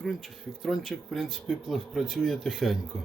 Віктрончик, Віктрончик, в принципі, працює тихенько.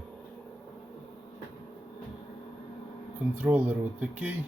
Контролер отакий.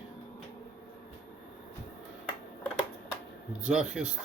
Тут захист.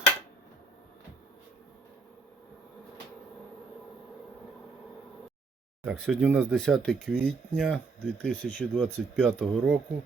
Так, сьогодні у нас 10 квітня 2025 року.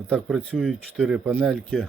Отак працюють 4 панельки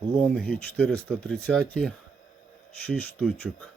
лонги 430, 6 штучок.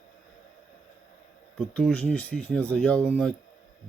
Потужність їхня заявлена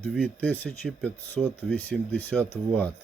2580 Вт.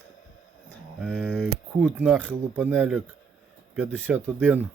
Е, Кут нахилу панельок 51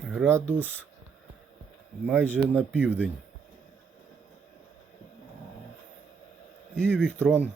градус майже на південь. І Victron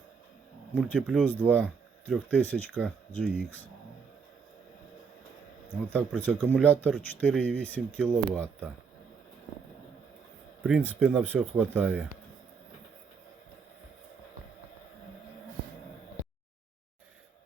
Multiplus 2 3000 GX. Отак працює акумулятор 4,8 кВт. В принципі, на все хватає.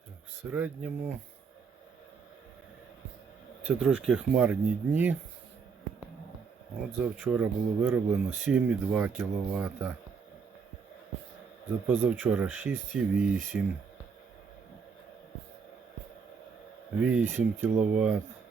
Так, в середньому це трошки хмарні дні. От завчора було вироблено 7,2 кВт. За позавчора 6,8. 8 кВт.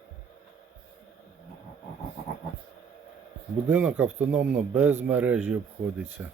Будинок автономно без мережі обходиться.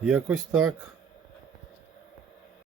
Якось так.